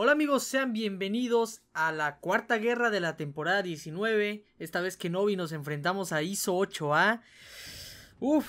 Hola amigos, sean bienvenidos a la cuarta guerra de la temporada 19. Esta vez que Novi nos enfrentamos a ISO 8A. Uf,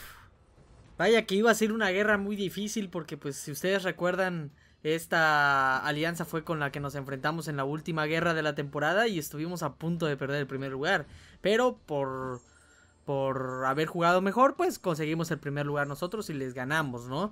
vaya que iba a ser una guerra muy difícil porque pues si ustedes recuerdan esta alianza fue con la que nos enfrentamos en la última guerra de la temporada y estuvimos a punto de perder el primer lugar. Pero por por haber jugado mejor, pues conseguimos el primer lugar nosotros y les ganamos, ¿no?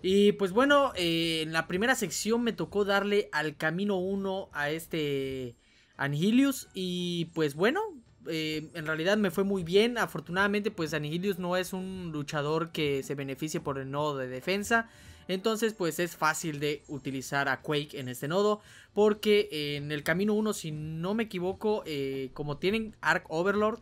Y pues bueno, eh, en la primera sección me tocó darle al camino 1 a este Anhilius y pues bueno, eh, en realidad me fue muy bien. Afortunadamente, pues Anhilius no es un luchador que se beneficie por el nodo de defensa. Entonces, pues es fácil de utilizar a Quake en este nodo. Porque en el camino 1, si no me equivoco, eh, como tienen Arc Overlord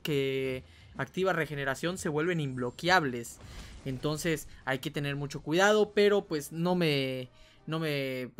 que activa regeneración se vuelven imbloqueables. Entonces hay que tener mucho cuidado, pero pues no me, no me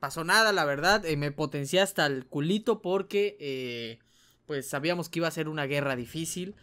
pasó nada, la verdad. Eh, me potencié hasta el culito porque eh, pues sabíamos que iba a ser una guerra difícil.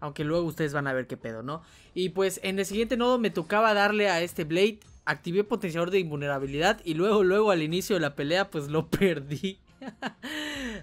Aunque luego ustedes van a ver qué pedo, ¿no? Y pues en el siguiente nodo me tocaba darle a este Blade. Activé potenciador de invulnerabilidad. Y luego, luego al inicio de la pelea, pues lo perdí.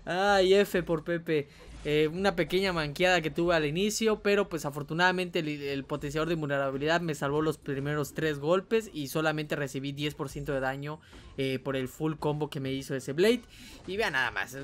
Ay, F por Pepe. Eh, una pequeña manqueada que tuve al inicio, pero pues afortunadamente el, potenciador de vulnerabilidad me salvó los primeros tres golpes y solamente recibí 10% de daño eh, por el full combo que me hizo ese Blade. Y vean nada más,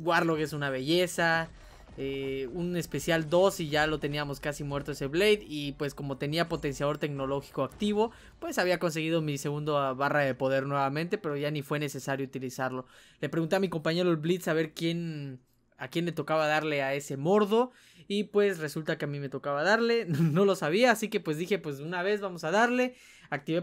Warlock es una belleza. Eh, un especial 2 y ya lo teníamos casi muerto ese Blade. Y pues como tenía potenciador tecnológico activo, pues había conseguido mi segunda barra de poder nuevamente, pero ya ni fue necesario utilizarlo. Le pregunté a mi compañero el Blitz a ver quién a quién le tocaba darle a ese mordo. Y pues resulta que a mí me tocaba darle. No lo sabía, así que pues dije, pues una vez vamos a darle. Activé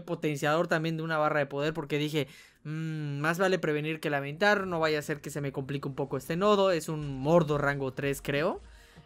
potenciador también de una barra de poder porque dije, mmm, más vale prevenir que lamentar. No vaya a ser que se me complique un poco este nodo. Es un mordo rango 3 creo.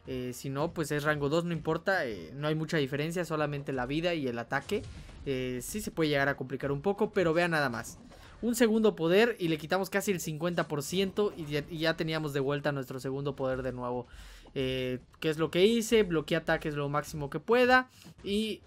Eh, si no, pues es rango 2, no importa. Eh, no hay mucha diferencia, solamente la vida y el ataque. Eh, sí se puede llegar a complicar un poco, pero vean nada más un segundo poder y le quitamos casi el 50% y ya, teníamos de vuelta nuestro segundo poder de nuevo. Eh, ¿Qué es lo que hice? Bloqueé ataques lo máximo que pueda y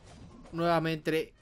nuevamente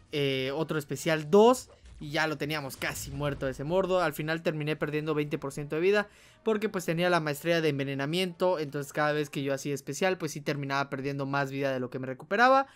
otro especial 2 y ya lo teníamos casi muerto ese mordo. Al final terminé perdiendo 20% de vida porque pues tenía la maestría de envenenamiento, entonces cada vez que yo hacía especial pues sí terminaba perdiendo más vida de lo que me recuperaba.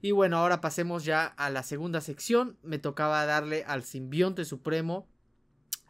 Y bueno, ahora pasemos ya a la segunda sección. Me tocaba darle al simbionte supremo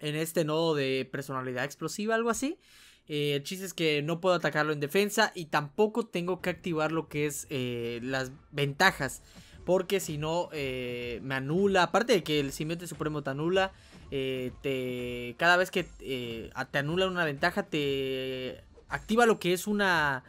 en este nodo de personalidad explosiva, algo así. Eh, el chiste es que no puedo atacarlo en defensa y tampoco tengo que activar lo que es eh, las ventajas. Porque si no, eh, me anula. Aparte de que el simbionte supremo te anula, te, cada vez que te anula una ventaja, te activa lo que es una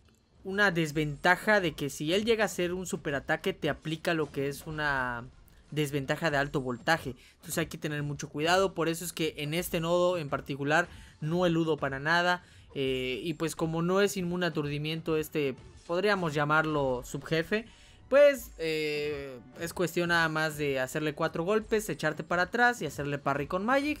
una desventaja de que si él llega a ser un superataque te aplica lo que es una desventaja de alto voltaje. Entonces hay que tener mucho cuidado. Por eso es que en este nodo en particular no eludo para nada. Eh, y pues como no es inmune aturdimiento este, podríamos llamarlo subjefe. Pues eh, es cuestión nada más de hacerle cuatro golpes, echarte para atrás y hacerle parry con Magic.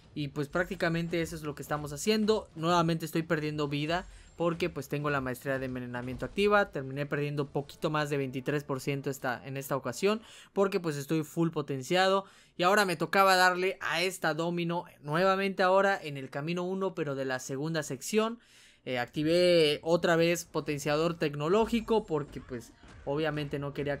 Y pues prácticamente eso es lo que estamos haciendo. Nuevamente estoy perdiendo vida porque pues tengo la maestría de envenenamiento activa, terminé perdiendo poquito más de 23% esta, en esta ocasión, porque pues estoy full potenciado y ahora me tocaba darle a esta domino nuevamente ahora en el camino 1 pero de la segunda sección, eh, activé otra vez potenciador tecnológico porque pues obviamente no quería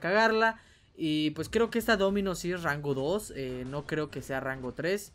cagarla y pues creo que esta domino sí es rango 2, eh, no creo que sea rango 3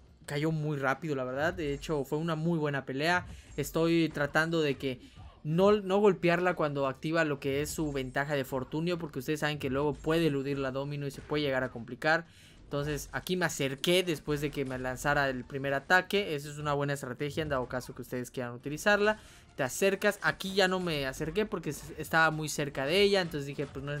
cayó muy rápido, la verdad. De hecho, fue una muy buena pelea. Estoy tratando de que no, no golpearla cuando activa lo que es su ventaja de fortunio, porque ustedes saben que luego puede eludir la domino y se puede llegar a complicar. Entonces aquí me acerqué después de que me lanzara el primer ataque. Esa es una buena estrategia en dado caso que ustedes quieran utilizarla. Te acercas. Aquí ya no me acerqué porque estaba muy cerca de ella. Entonces dije pues no es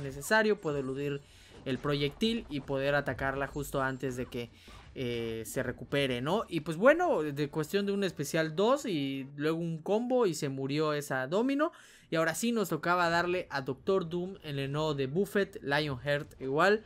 necesario. Puedo eludir el proyectil y poder atacarla justo antes de que eh, se recupere, ¿no? Y pues bueno, de cuestión de un especial 2 y luego un combo y se murió esa domino. Y ahora sí nos tocaba darle a Doctor Doom en el nodo de Buffett, Lionheart igual.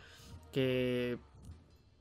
Que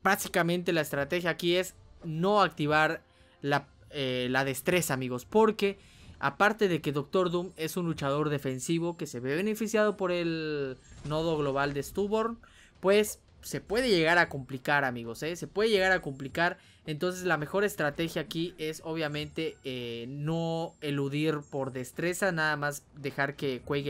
básicamente la estrategia aquí es no activar la, eh, la destreza, amigos. Porque aparte de que Doctor Doom es un luchador defensivo que se ve beneficiado por el nodo global de Stuborn, pues se puede llegar a complicar, amigos, ¿eh? Se puede llegar a complicar. Entonces la mejor estrategia aquí es obviamente eh, no eludir por destreza, nada más dejar que Quake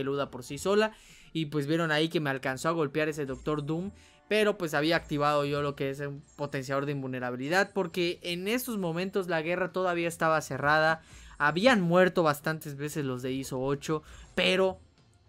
eluda por sí sola. Y pues vieron ahí que me alcanzó a golpear ese Doctor Doom. Pero pues había activado yo lo que es un potenciador de invulnerabilidad. Porque en estos momentos la guerra todavía estaba cerrada. Habían muerto bastantes veces los de ISO 8. Pero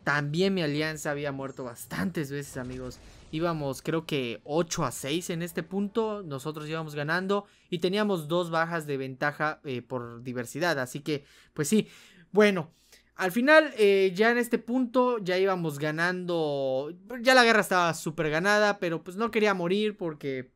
también mi alianza había muerto bastantes veces, amigos. Íbamos creo que 8 a 6 en este punto. Nosotros íbamos ganando. Y teníamos dos bajas de ventaja eh, por diversidad. Así que, pues sí. Bueno. Al final, eh, ya en este punto, ya íbamos ganando. Ya la guerra estaba súper ganada, pero pues no quería morir porque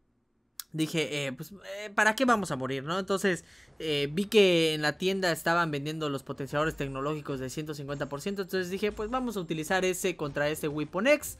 dije, eh, pues, ¿para qué vamos a morir, no? Entonces, vi que en la tienda estaban vendiendo los potenciadores tecnológicos de 150%, entonces dije, pues vamos a utilizar ese contra este Weapon X.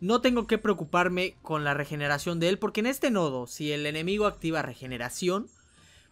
No tengo que preocuparme con la regeneración de él, porque en este nodo, si el enemigo activa regeneración,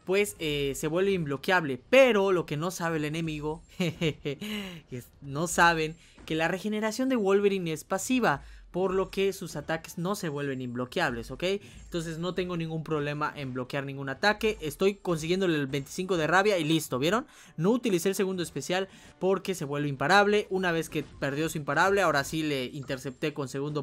pues eh, se vuelve imbloqueable. Pero lo que no sabe el enemigo, no saben que la regeneración de Wolverine es pasiva por lo que sus ataques no se vuelven imbloqueables, ¿ok? Entonces no tengo ningún problema en bloquear ningún ataque, estoy consiguiendo el 25 de rabia y listo, ¿vieron? No utilicé el segundo especial porque se vuelve imparable, una vez que perdió su imparable, ahora sí le intercepté con segundo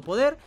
poder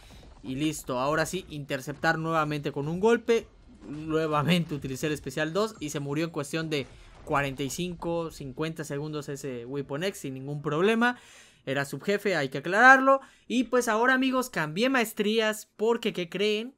y listo, ahora sí interceptar nuevamente con un golpe, nuevamente utilicé el especial 2 y se murió en cuestión de 45, 50 segundos ese Weapon X sin ningún problema. Era subjefe, hay que aclararlo. Y pues ahora amigos, cambié maestrías porque, ¿qué creen?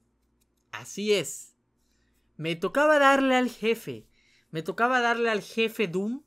Así es. Me tocaba darle al jefe. Me tocaba darle al jefe Doom.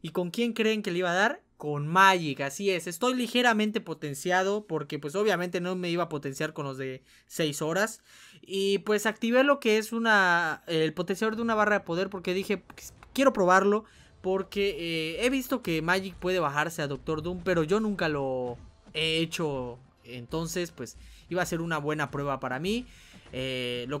¿Y con quién creen que le iba a dar? Con Magic, así es. Estoy ligeramente potenciado porque pues obviamente no me iba a potenciar con los de 6 horas. Y pues activé lo que es una el potenciador de una barra de poder porque dije, pues, quiero probarlo. Porque eh, he visto que Magic puede bajarse a Doctor Doom, pero yo nunca lo he hecho. Entonces, pues iba a ser una buena prueba para mí. Eh, lo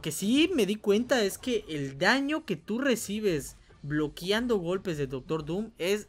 que sí me di cuenta es que el daño que tú recibes bloqueando golpes de Doctor Doom es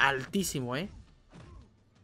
altísimo, ¿eh?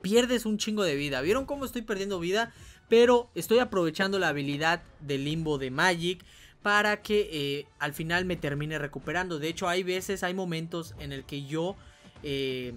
Pierdes un chingo de vida. ¿Vieron cómo estoy perdiendo vida? Pero estoy aprovechando la habilidad de limbo de Magic para que eh, al final me termine recuperando. De hecho, hay veces, hay momentos en el que yo eh,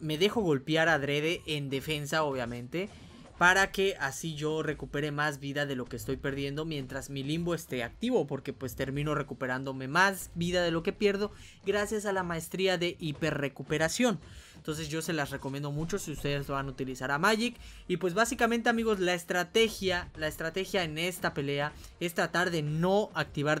me dejo golpear adrede en defensa, obviamente. Para que así yo recupere más vida de lo que estoy perdiendo mientras mi limbo esté activo. Porque pues termino recuperándome más vida de lo que pierdo gracias a la maestría de hiperrecuperación. Entonces yo se las recomiendo mucho si ustedes van a utilizar a Magic. Y pues básicamente amigos, la estrategia, la estrategia en esta pelea es tratar de no activar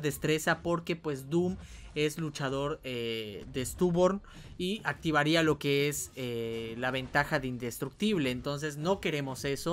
destreza porque pues Doom es luchador eh, de Stubborn y activaría lo que es eh, la ventaja de indestructible. Entonces no queremos eso.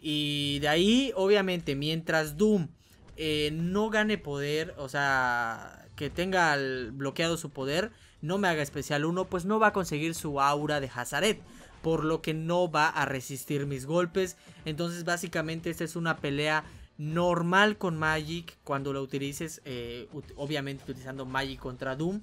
Y de ahí, obviamente, mientras Doom eh, no gane poder, o sea, que tenga bloqueado su poder, no me haga especial 1, pues no va a conseguir su aura de Hazaret. Por lo que no va a resistir mis golpes. Entonces básicamente esta es una pelea normal con Magic. Cuando lo utilices, eh, obviamente utilizando Magic contra Doom.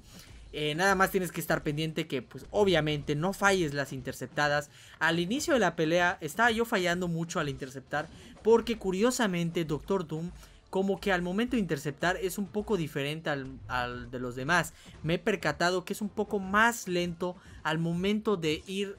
Eh, nada más tienes que estar pendiente que, pues, obviamente no falles las interceptadas. Al inicio de la pelea estaba yo fallando mucho al interceptar. Porque curiosamente, Doctor Doom como que al momento de interceptar es un poco diferente al, de los demás. Me he percatado que es un poco más lento al momento de ir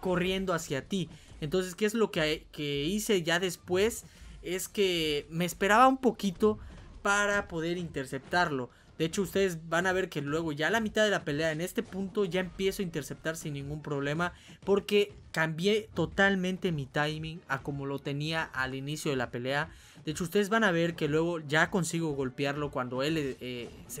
corriendo hacia ti. Entonces, ¿qué es lo que, que hice ya después? Es que me esperaba un poquito para poder interceptarlo. De hecho, ustedes van a ver que luego ya a la mitad de la pelea, en este punto, ya empiezo a interceptar sin ningún problema. Porque cambié totalmente mi timing a como lo tenía al inicio de la pelea. De hecho, ustedes van a ver que luego ya consigo golpearlo cuando él eh, se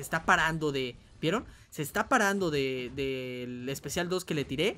está parando de... ¿Vieron? Se está parando del de, especial 2 que le tiré.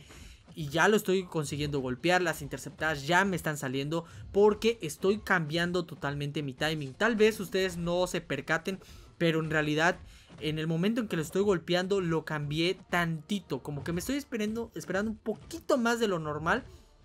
Y ya lo estoy consiguiendo golpear. Las interceptadas ya me están saliendo. Porque estoy cambiando totalmente mi timing. Tal vez ustedes no se percaten. Pero en realidad, en el momento en que lo estoy golpeando, lo cambié tantito. Como que me estoy esperando, esperando un poquito más de lo normal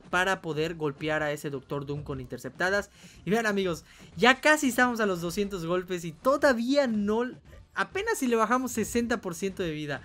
para poder golpear a ese Doctor Doom con interceptadas. Y vean amigos, ya casi estamos a los 200 golpes y todavía no... Apenas si le bajamos 60% de vida.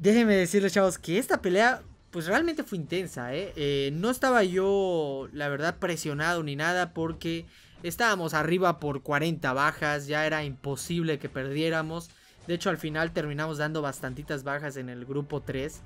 Déjenme decirles chavos que esta pelea pues realmente fue intensa, ¿eh? ¿eh? No estaba yo, la verdad, presionado ni nada porque Estábamos arriba por 40 bajas, ya era imposible que perdiéramos. De hecho, al final terminamos dando bastantitas bajas en el grupo 3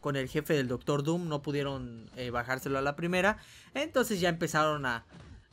con el jefe del Doctor Doom. No pudieron eh, bajárselo a la primera. Entonces ya empezaron a,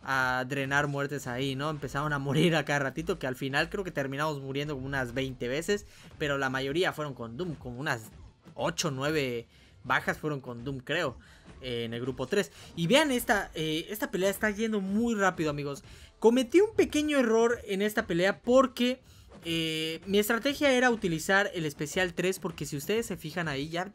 a drenar muertes ahí, ¿no? Empezaron a morir a cada ratito, que al final creo que terminamos muriendo como unas 20 veces, pero la mayoría fueron con Doom, como unas 8 o 9 bajas fueron con Doom, creo, eh, en el grupo 3. Y vean, esta, eh, esta pelea está yendo muy rápido, amigos. Cometí un pequeño error en esta pelea porque... Eh, mi estrategia era utilizar el especial 3 porque si ustedes se fijan ahí ya,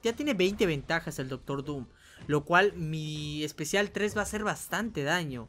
ya tiene 20 ventajas el Doctor Doom. Lo cual mi especial 3 va a hacer bastante daño.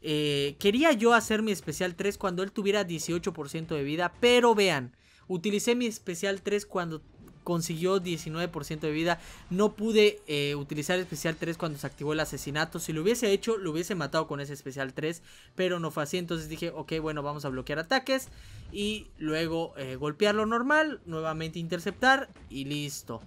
Quería yo hacer mi especial 3 cuando él tuviera 18% de vida, pero vean, utilicé mi especial 3 cuando consiguió 19% de vida. No pude eh, utilizar especial 3 cuando se activó el asesinato. Si lo hubiese hecho, lo hubiese matado con ese especial 3. Pero no fue así. Entonces dije, ok, bueno, vamos a bloquear ataques. Y luego eh, golpearlo normal. Nuevamente interceptar. Y listo.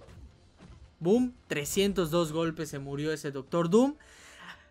Boom. 302 golpes se murió ese Doctor Doom.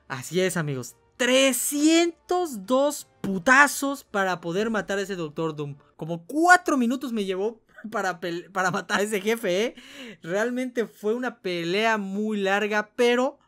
Así es, amigos. 302 putazos para poder matar a ese Doctor Doom. Como 4 minutos me llevó para, para matar a ese jefe, ¿eh? Realmente fue una pelea muy larga, pero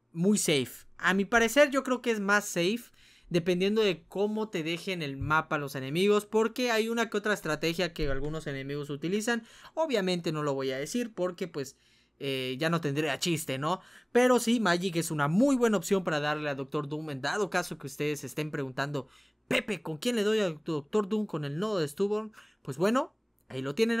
muy safe. A mi parecer yo creo que es más safe dependiendo de cómo te dejen el mapa los enemigos, porque hay una que otra estrategia que algunos enemigos utilizan. Obviamente no lo voy a decir porque pues eh, ya no tendría chiste, ¿no? Pero sí, Magic es una muy buena opción para darle a Doctor Doom. En dado caso que ustedes estén preguntando, Pepe, ¿con quién le doy a Doctor Doom con el nodo de Stubborn? Pues bueno, ahí lo tienen,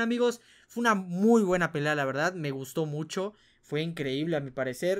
amigos. Fue una muy buena pelea, la verdad. Me gustó mucho. Fue increíble, a mi parecer.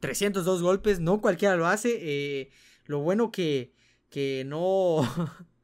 302 eh, golpes, no cualquiera lo hace. Eh, lo bueno que, que no,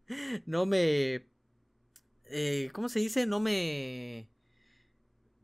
no me... ¿Cómo se dice? No me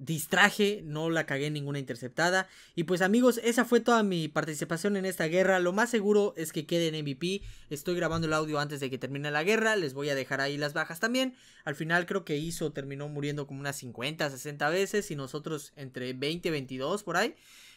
distraje, no la cagué en ninguna interceptada. Y pues amigos, esa fue toda mi participación en esta guerra. Lo más seguro es que quede en MVP. Estoy grabando el audio antes de que termine la guerra. Les voy a dejar ahí las bajas también. Al final creo que Iso terminó muriendo como unas 50, 60 veces y nosotros entre 20, 22 por ahí.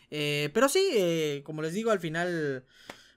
Eh, pero sí, eh, como les digo, al final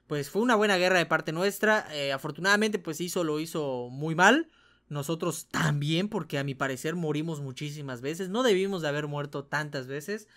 pues fue una buena guerra de parte nuestra. Eh, afortunadamente pues Iso lo hizo muy mal. Nosotros también, porque a mi parecer morimos muchísimas veces. No debimos de haber muerto tantas veces.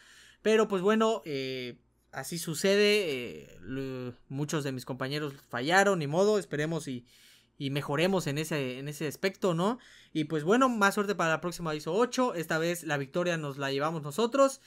Pero pues bueno, eh, así sucede. Eh, muchos de mis compañeros fallaron, ni modo. Esperemos y, y mejoremos en ese, en ese aspecto, ¿no? Y pues bueno, más suerte para la próxima ISO 8. Esta vez la victoria nos la llevamos nosotros.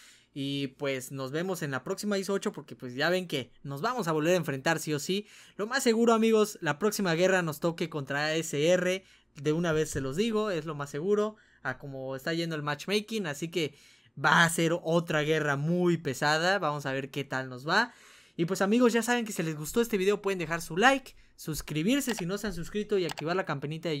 Y pues nos vemos en la próxima ISO 8 porque pues ya ven que nos vamos a volver a enfrentar sí o sí. Lo más seguro amigos, la próxima guerra nos toque contra ASR de una vez se los digo, es lo más seguro, a como está yendo el matchmaking, así que va a ser otra guerra muy pesada, vamos a ver qué tal nos va. Y pues amigos, ya saben que si les gustó este video pueden dejar su like, suscribirse si no se han suscrito y activar la campanita de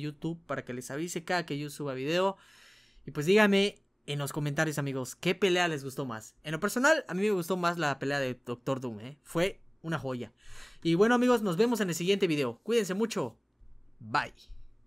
YouTube para que les avise cada que yo suba video. Y pues díganme en los comentarios amigos, ¿qué pelea les gustó más? En lo personal, a mí me gustó más la pelea de Doctor Doom, ¿eh? fue una joya. Y bueno amigos, nos vemos en el siguiente video. Cuídense mucho. Bye.